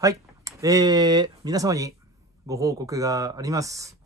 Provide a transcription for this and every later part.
はい。えー、皆様にご報告があります。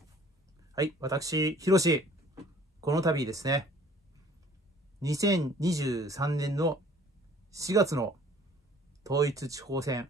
はい。私、ひろし、この度ですね、2023年の4月の統一地方選、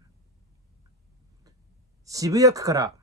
渋谷区から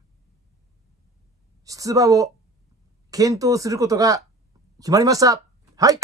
出馬を検討することが決まりました。はい。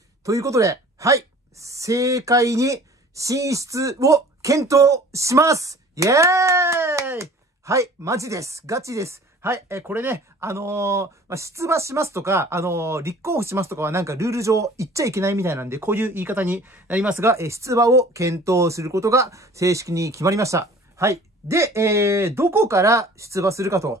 ということで、はい。正解に進出を検討しますイエーイはい、マジです。ガチです。はい、えこれね、あのー、ま、出馬しますとか、あのー、立候補しますとかはなんかルール上言っちゃいけないみたいなんで、こういう言い方になりますが、え出馬を検討することが正式に決まりました。はい。で、えー、どこから出馬するかと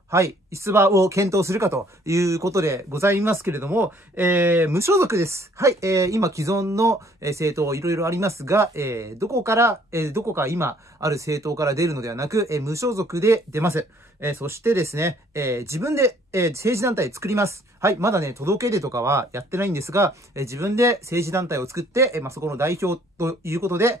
はい、出馬を検討するかということでございますけれども、えー、無所属です。はい、えー、今既存の政党いろいろありますが、えー、どこから、えー、どこか今ある政党から出るのではなく、えー、無所属で出ます。えー、そしてですね、えー、自分で、えー、政治団体作ります。はい、まだね、届け出とかはやってないんですが、えー、自分で政治団体を作って、えー、まあ、そこの代表ということで、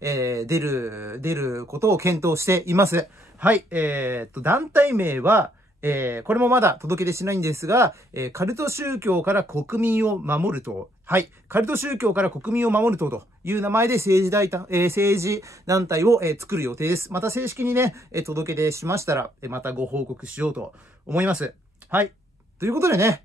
えー、出る、出ることを検討しています。はい、えー、っと、団体名は、えー、これもまだ届け出しないんですが、えー、カルト宗教から国民を守ると、はい、カルト宗教から国民を守るとという名前で政治大えー、政治団体を、えー、作る予定です。また正式にね、えー、届け出しましたら、えー、またご報告しようと思います。はい。ということでね、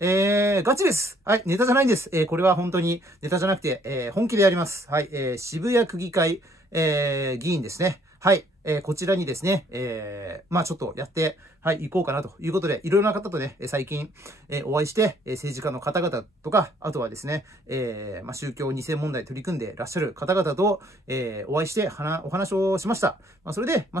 えー、ガチです。はい、ネタじゃないんです。えー、これは本当にネタじゃなくて、えー、本気でやります。はい、えー、渋谷区議会、えー、議員ですね。はい、えー、こちらにですね、えー、まあちょっとやって、はい、行こうかなということで、いろいろな方とね、最近、えー、お会いして、え政治家の方々とか、あとはですね、えー、まあ宗教2世問題取り組んでらっしゃる方々と、えー、お会いして、お話をしました。まあそれで、ま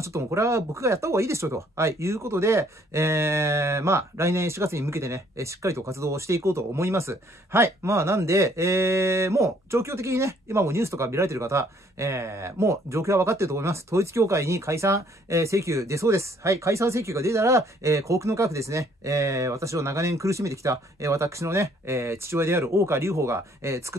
あちょっともうこれは僕がやった方がいいでしょうと、はい、いうことで、えー、まあ来年4月に向けてね、しっかりと活動をしていこうと思います。はい、まあなんで、えー、もう状況的にね、今もニュースとか見られてる方、えー、もう状況は分かってると思います。統一協会に解散、えー、請求出そうです。はい、解散請求が出たら、えー、幸福の科学ですね、えー、私を長年苦しめてきた、えー、私のね、えー、父親である大川隆法が、えー、作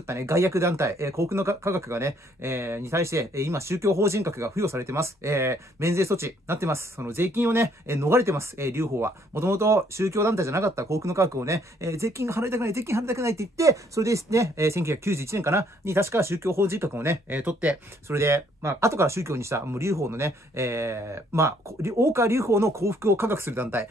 ったね、外役団体、えー、幸福の科学がね、えー、に対して、今、宗教法人格が付与されてます。えー、免税措置なってます。その税金をね、えー、逃れてます。えー、隆法は。もともと宗教団体じゃなかった幸福の科学をね、えー、税金が払いたくない、税金払いたくないって言って、それでね、えー、1991年かな、に確か宗教法人格をね、えー、取って、それで、まあ、後から宗教にした、もう隆法のね、えー、まあ、大川隆法の幸福を科学する団体、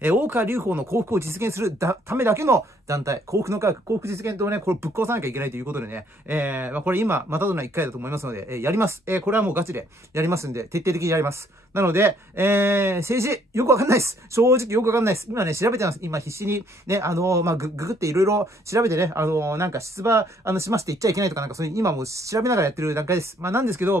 えー、大川隆法の幸福を実現するためだけの団体、幸福の科学、幸福実現とね、これぶっ壊さなきゃいけないということでね、えー、まあ、これ今、またどの1回だと思いますので、えー、やります。えー、これはもうガチでやりますんで、徹底的にやります。なので、えー、政治、よくわかんないです。正直よくわかんないです。今ね、調べてます。今必死に、ね、あの、まあ、ぐ、ぐっていろいろ調べてね、あの、なんか出馬、あの、しますって言っちゃいけないとか、なんかそういう、今も調べながらやってる段階です。まあ、なんですけど、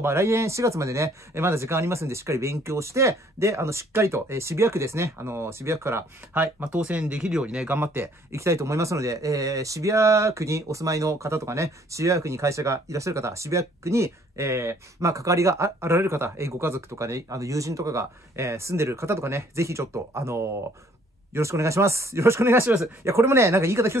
まあ、来年4月までね、えまだ時間ありますんで、しっかり勉強して、で、あの、しっかりと、え渋谷区ですね、あの、の渋谷区から、はい、まあ、当選できるようにね、頑張っていきたいと思いますので、えー、渋谷区にお住まいの方とかね、渋谷区に会社がいらっしゃる方、渋谷区に、えー、まあ、関わりがあられる方、えー、ご家族とかね、あの、友人とかが、えー、住んでる方とかね、ぜひちょっと、あのーよろしくお願いします。よろしくお願いします。いや、これもね、なんか言い方気を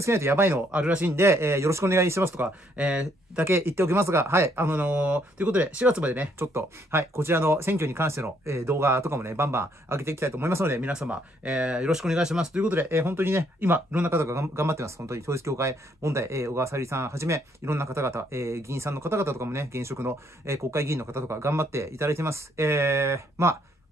つけないとやばいのあるらしいんで、えー、よろしくお願いしますとか、えー、だけ言っておきますが、はい、あのー、ということで、4月までね、ちょっと、はい、こちらの選挙に関しての、えー、動画とかもね、バンバン上げていきたいと思いますので、皆様、えー、よろしくお願いします。ということで、えー、本当にね、今、いろんな方が頑張ってます。本当に統一協会問題、えー、小川さゆりさんはじめ、いろんな方々、えー、議員さんの方々とかもね、現職の、えー、国会議員の方とか頑張っていただいてます。えー、まあ、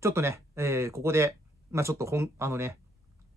ちょっとね、えー、ここで、まあちょっとほん、あのね、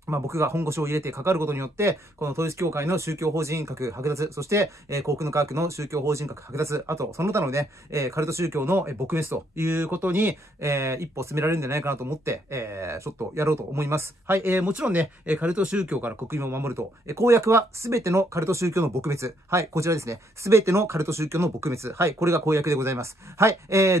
まあ、僕が本腰を入れてかかることによって、この統一教会の宗教法人格剥奪、そして、えー、幸福の科学の宗教法人格剥奪、あと、その他のね、えー、カルト宗教の、撲滅ということに、えー、一歩進められるんじゃないかなと思って、えー、ちょっとやろうと思います。はい、えー、もちろんね、えカルト宗教から国民を守ると、えー、公約はすべてのカルト宗教の撲滅。はい、こちらですね。すべてのカルト宗教の撲滅。はい、これが公約でございます。はい、えー、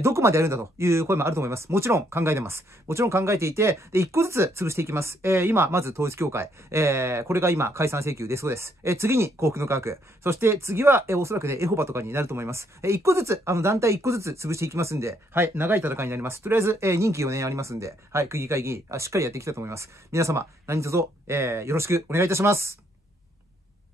どこまでやるんだという声もあると思います。もちろん考えてます。もちろん考えていて、で、一個ずつ潰していきます。えー、今、まず統一協会、えー、これが今、解散請求出そうです。えー、次に、幸福の科学。そして、次は、えー、おそらくね、エホバとかになると思います。えー、一個ずつ、あの、団体一個ずつ潰していきますんで、はい、長い戦いになります。とりあえず、えー、任期4年ありますんで、はい、区議会議員あ、しっかりやっていきたいと思います。皆様、何卒、えー、よろしくお願いいたします。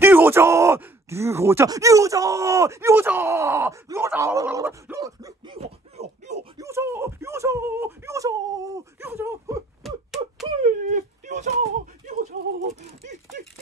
リホちゃん！リホちゃん！リホち劉宝ちゃん！長劉宝長劉宝長劉宝ちゃん！ 요소 요소 요소 요소 요소 요소 요소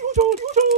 요소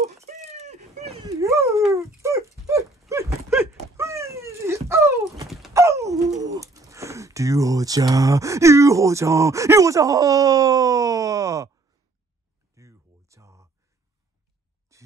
유호자 유호자 유호자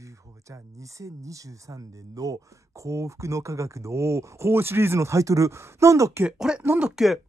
りゅうほちゃん、2023年の幸福の科学の法シリーズのタイトル、なんだっけ？あれ？なんだっけ？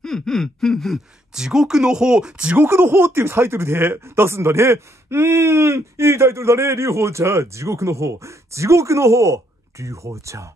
ふんふんふんふん。地獄の法、地獄の法っていうタイトルで出すんだね。うーん、いいタイトルだね、りゅうほちゃん。地獄の法、地獄の法、りゅうほちゃ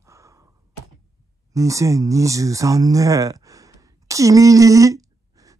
ん。2023年、君に、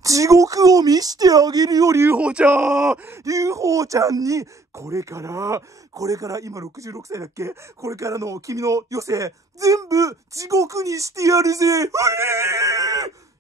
地獄を見してあげるよ、りゅうほちゃん。りゅうほちゃんに、これから、これから、今66歳だっけ？これからの君の余生、全部、地獄にしてやるぜ。うえー！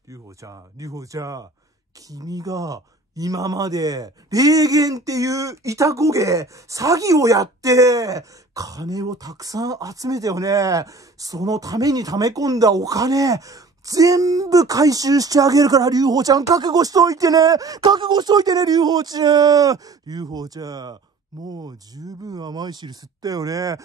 りほちゃん、りゅうほちゃん、君が、今まで、霊言っていう、いたこげ、詐欺をやって、金をたくさん集めたよね。そのために溜め込んだお金、全部回収してあげるから、竜宝ちゃん、覚悟しといてね覚悟しといてね、竜宝ちゃん竜宝ちゃん、もう十分甘い汁吸ったよね。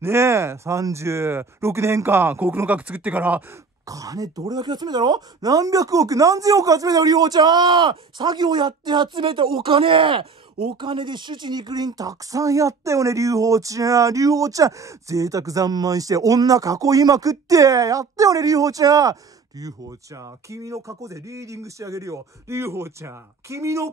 ねえ、36年間、幸福の額作ってから、金どれだけ集めたの？何百億、何千億集めたよ、りょうちゃん詐欺をやって集めたお金お金で主治肉林たくさんやったよね、竜宝ちゃん。竜宝ちゃん。贅沢三昧して女囲いまくって、やったよね、竜宝ちゃん。竜宝ちゃん、君の過去でリーディングしてあげるよ。竜宝ちゃん、君の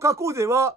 過去では、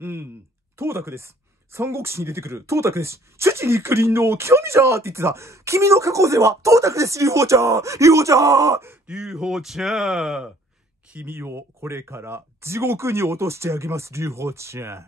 うん、東卓です。三国志に出てくる東卓です。主治肉林の極みじゃーって言ってた。君の過去勢は東卓です、竜宝ちゃん竜宝ちゃん竜宝ちゃん君をこれから地獄に落としてあげます、竜宝ちゃん。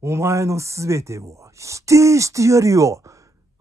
お前のすべてを否定してやるよ。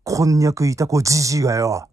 こんにゃくいたこじじいがよ。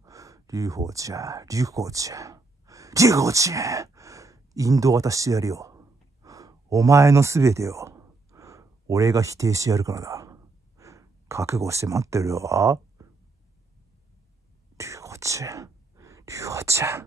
竜宝ちゃん、竜宝ちゃん、竜宝ちゃん。インド渡してやるよ。お前のすべてを。俺が否定してやるからだ。覚悟して待ってるよ。竜宝ちゃん、竜宝ちゃん、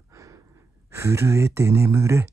震えて眠れ。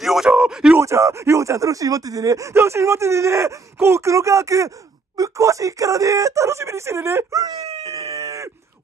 りょうちゃんりょうちゃんりょうちゃん楽しみ待っててね楽しみ待っててね幸福の科学ぶっ壊していくからね楽しみにしてるね。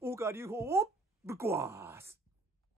大川隆法をぶっ壊す。